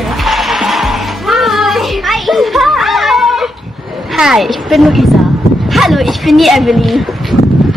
hier. Hi. Hi. Hi, ich bin Luisa. Hallo, ich bin die Evelyn.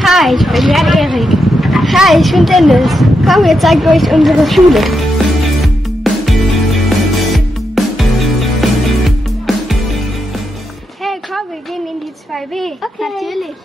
Hi, ich bin Jan Erik. Hi, ich bin Dennis. Komm, wir zeigen euch unsere Schule. Hey, komm, wir gehen in die 2B. Okay. Natürlich.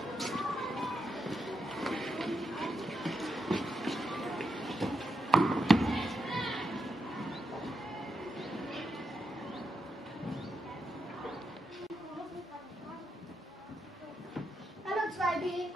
Hallo 2B.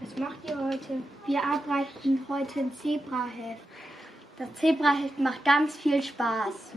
Was macht ihr heute? Wir arbeiten heute ein Zebraheft. Das Zebraheft macht ganz viel Spaß.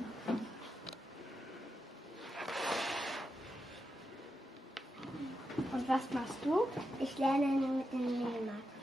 Und was machst du? Ich lerne mit dem Minimax.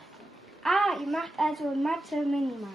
Ah, ihr macht also Mathe Minimax.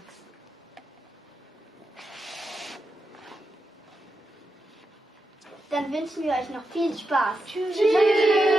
Dann wünschen wir euch noch viel Spaß. Tschüss. Hast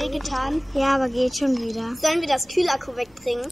wehgetan? Ja, aber geht schon wieder. Sollen wir das Kühlakku wegbringen?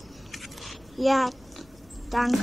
Ja, danke.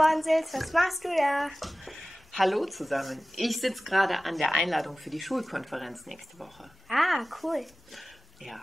Frau Bonsels, was machst du da? Hallo zusammen. Ich sitze gerade an der Einladung für die Schulkonferenz nächste Woche. Ah, cool. Ja.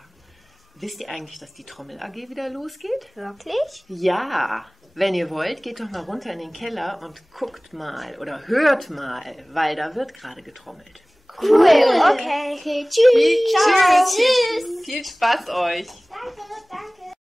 Wisst ihr eigentlich, dass die Trommel AG wieder losgeht? Wirklich? Ja. Wenn ihr wollt, geht doch mal runter in den Keller und guckt mal oder hört mal, weil da wird gerade getrommelt. Cool, okay. Okay, tschüss. Ciao. Tschüss. Viel Spaß euch. Danke, danke.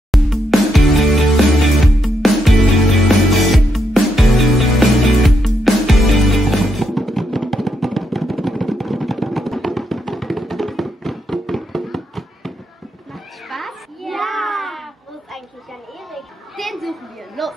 Suchen wir. Los.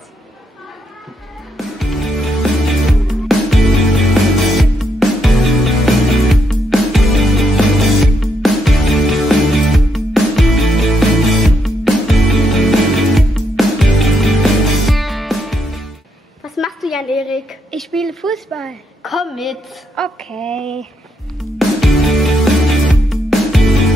Was machst du, Jan Erik? Ich spiele Fußball. Komm mit. Okay.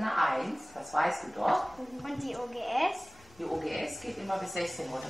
Nach eins. Das weißt du doch. Und die OGS? Die OGS geht immer bis 16.30 Uhr.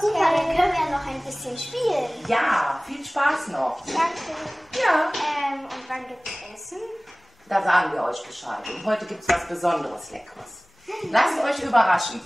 Super, dann können wir ja noch ein bisschen spielen. Ja, viel Spaß noch. Danke. Ja. Ähm, und wann gibt's Essen? Da sagen wir euch Bescheid. Und heute gibt es was Besonderes Leckeres. Lasst euch überraschen.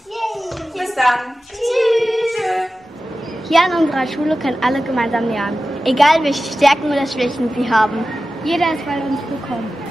Bis dann. Tschüss. Hier an unserer Schule können alle gemeinsam lernen. Egal welche Stärken oder Schwächen sie haben. Jeder ist bei uns willkommen.